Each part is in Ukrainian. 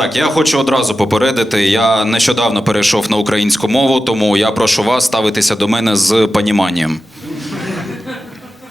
Так, я хочу одразу попередити. Я нещодавно перейшов на українську мову, тому я прошу вас ставитися до мене з поніманням.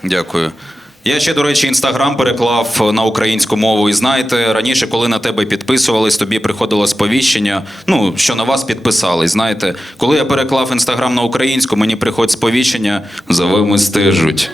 Дякую. Я ще, до речі, інстаграм переклав на українську мову. І знаєте, раніше, коли на тебе підписувались, тобі приходило сповіщення, ну, що на вас підписались. Знаєте, коли я переклав інстаграм на українську, мені приходить сповіщення, за вами стежуть.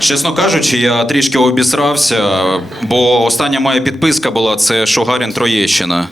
Чесно кажучи, я трішки обісрався, бо остання моя підписка була це Шугарін Троєщина.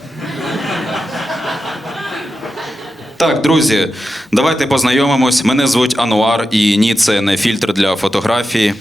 Так, друзі, давайте познайомимось. Мене звуть Ануар, і ні, це не фільтр для фотографії.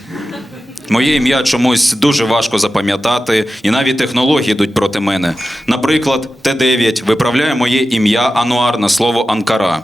Моє ім'я чомусь дуже важко запам'ятати, і навіть технології йдуть проти мене. Наприклад, Т9 виправляє моє ім'я Ануар на слово Анкара.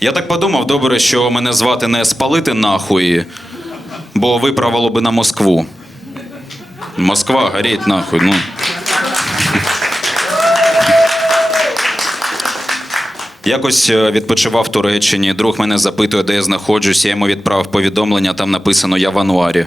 Я так подумав, добре, що мене звати не спалити нахуй, бо виправило би на Москву. Москва горіть нахуй. Ну. Якось е, відпочивав в Туреччині. Друг мене запитує, де я знаходжусь. Я йому відправив повідомлення, там написано Я в Ануарі.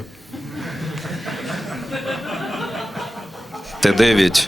Т9.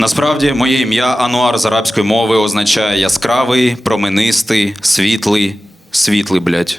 Насправді, моє ім'я Ануар з арабської мови означає яскравий, променистий, світлий, світлий, блядь.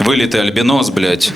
Виліти альбінос, блядь.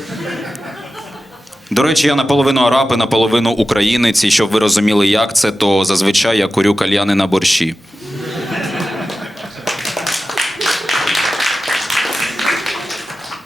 До речі, я наполовину араб і наполовину українець, і щоб ви розуміли, як це, то зазвичай я курю кальяни на борщі.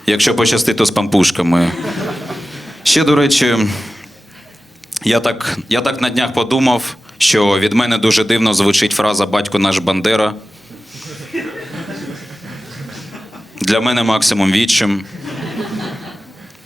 Якщо пощастить, то з пампушками. Ще, до речі, я так, я так на днях подумав, що від мене дуже дивно звучить фраза Батько наш Бандера. Для мене максимум відчим.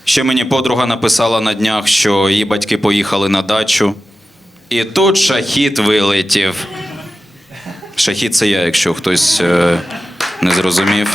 Ще мені подруга написала на днях, що її батьки поїхали на дачу. І тут шахіт вилетів. Шахіт це я, якщо хтось е, не зрозумів.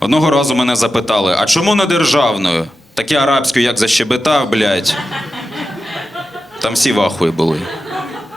Одного разу мене запитали: а чому не державною? Таке арабською, як защебетав, блядь. Там всі в були.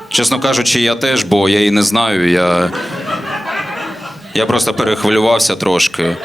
Чесно кажучи, я теж, бо я її не знаю. Я, я просто перехвилювався трошки.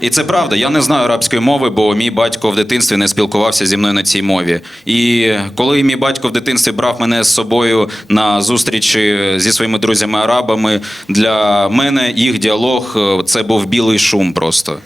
І це правда, я не знаю арабської мови, бо мій батько в дитинстві не спілкувався зі мною на цій мові. І коли мій батько в дитинстві брав мене з собою на зустрічі зі своїми друзями-арабами, для мене їх діалог е, це був білий шум просто.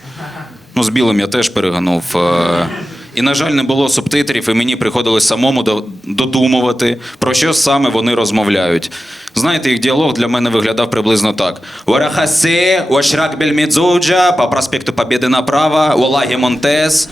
Ну, з білим я теж переганув. е, І, на жаль, не було субтитрів, і мені приходилось самому додумувати, про що саме вони розмовляють. Знаєте, їх діалог для мене виглядав приблизно так: Варахасе, Уашрак Бельмідзуджа, по проспекту Побєди направо, Улагі Монтес.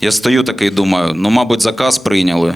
Я стою такий думаю, ну, мабуть, заказ прийняли.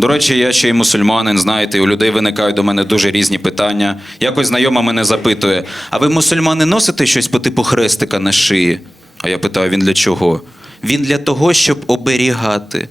До речі, я ще й мусульманин, знаєте, і у людей виникають до мене дуже різні питання. Якось знайома мене запитує: а ви мусульмани носите щось по типу хрестика на шиї? А я питаю, він для чого? Він для того, щоб оберігати.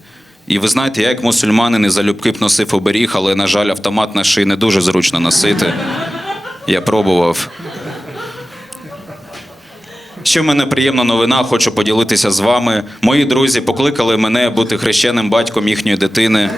І ви знаєте, я як мусульманин і залюбки б носив оберіг, але, на жаль, автомат на шиї не дуже зручно носити. Я пробував. В мене приємна новина, хочу поділитися з вами. Мої друзі покликали мене бути хрещеним батьком їхньої дитини.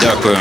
Дякую.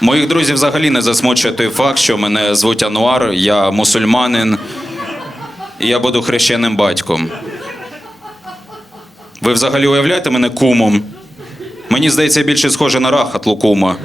Моїх друзів взагалі не засмучує той факт, що мене звуть Ануар, я мусульманин, і я буду хрещеним батьком. Ви взагалі уявляєте мене кумом? Мені здається, більше схоже на рахат лукума.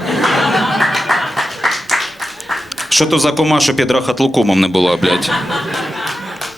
Що то за кома, що під рахатлукумом не була, блядь.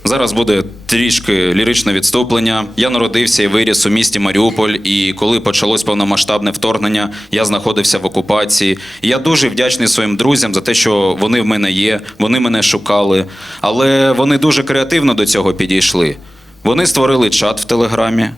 Зараз буде трішки ліричне відступлення. Я народився і виріс у місті Маріуполь, і коли почалось повномасштабне вторгнення, я знаходився в окупації. І я дуже вдячний своїм друзям за те, що вони в мене є, вони мене шукали. Але вони дуже креативно до цього підійшли. Вони створили чат в Телеграмі,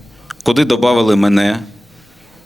куди додали мене.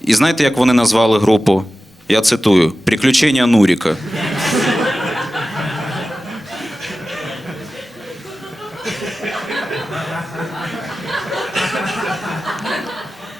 І знаєте, як вони назвали групу? Я цитую: Приключення Нуріка.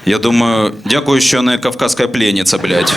Я думаю, дякую, що не кавказька пленниця, блядь.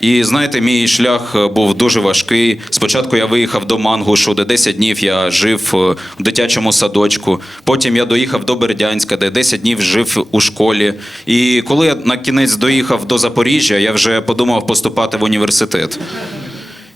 І знаєте, мій шлях е, був дуже важкий. Спочатку я виїхав до Мангушу, де 10 днів я жив е, в дитячому садочку. Потім я доїхав до Бердянська, де 10 днів жив у школі. І коли я на кінець доїхав до Запоріжжя, я вже подумав поступати в університет.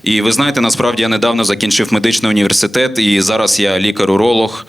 І ви знаєте, насправді я недавно закінчив медичний університет, і зараз я лікар-уролог.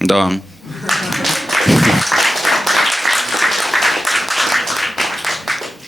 Да.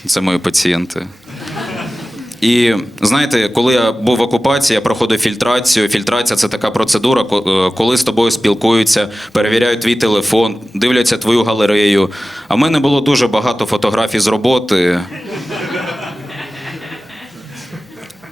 Це мої пацієнти. І знаєте, коли я був в окупації, я проходив фільтрацію. Фільтрація це така процедура, е, коли з тобою спілкуються, перевіряють твій телефон, дивляться твою галерею. А в мене було дуже багато фотографій з роботи.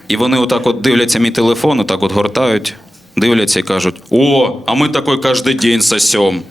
І вони отак от дивляться мій телефон, отак от гортають, дивляться і кажуть: О, а ми такой кожен день сосем.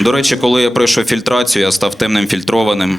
До речі, коли я пройшов фільтрацію, я став темним фільтрованим.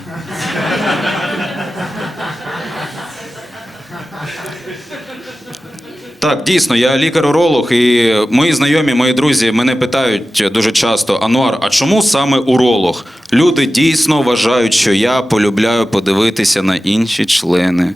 Так, дійсно, я лікар-уролог, і мої знайомі, мої друзі мене питають дуже часто: Ануар, а чому саме уролог? Люди дійсно вважають, що я полюбляю подивитися на інші члени.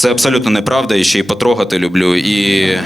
Це абсолютно неправда, і ще й потрогати люблю. І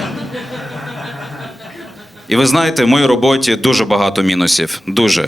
і ви знаєте, в моїй роботі дуже багато мінусів. Дуже.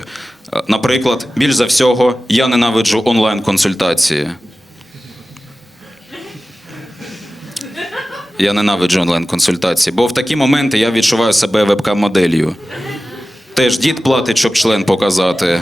Е, Наприклад, більш за всього, я ненавиджу онлайн-консультації. Я ненавиджу онлайн-консультації, бо в такі моменти я відчуваю себе вебкам-моделлю. Теж дід платить, щоб член показати.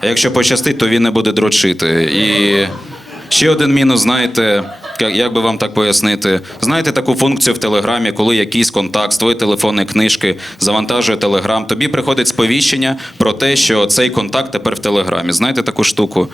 А якщо пощастить, то він не буде дрочити. І ще один мінус, знаєте, як- би вам так пояснити? Знаєте таку функцію в Телеграмі, коли якийсь контакт з твоєї телефонної книжки завантажує Телеграм, тобі приходить сповіщення про те, що цей контакт тепер в Телеграмі. Знаєте таку штуку?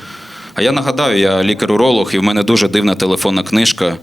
А я нагадаю, я лікар-уролог, і в мене дуже дивна телефонна книжка.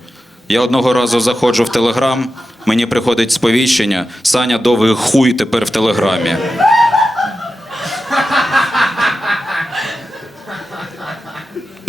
Я одного разу заходжу в Телеграм, мені приходить сповіщення, Саня довгий хуй тепер в Телеграмі.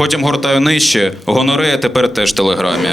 Потім гортаю нижче, гонорея тепер теж в Телеграмі.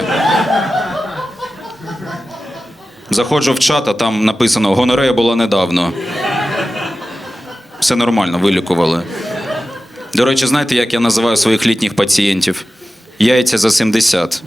Заходжу в чат, а там написано: гонорея була недавно. Все нормально, вилікували. До речі, знаєте, як я називаю своїх літніх пацієнтів? Яйця за 70.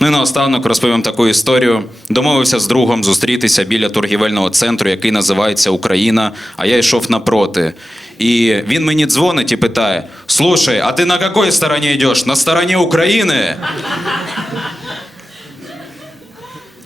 Ну і наостанок розповім таку історію. Домовився з другом зустрітися біля торгівельного центру, який називається Україна, а я йшов напроти. І він мені дзвонить і питає: Слушай, а ти на якій стороні йдеш? На стороні України?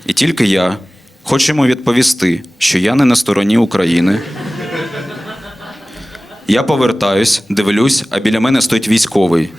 І тільки я хочу відповісти, що я не на стороні України. Я повертаюсь, дивлюсь, а біля мене стоїть військовий.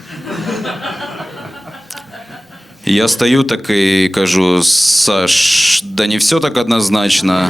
Я стою такий кажу: Саш, да не все так однозначно.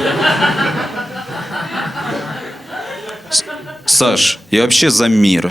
Саш, я вообще за мир.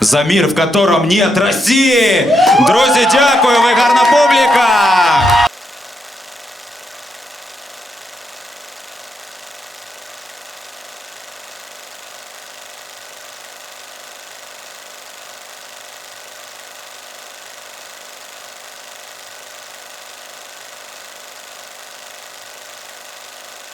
За мир, в котором нет Росії! Друзі, дякую, ви гарна публіка!